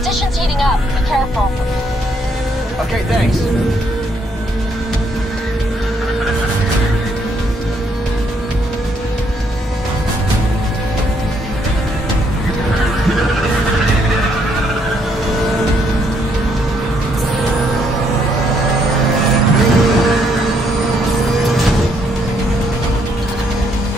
Position's heating up. Be careful. Okay, thanks.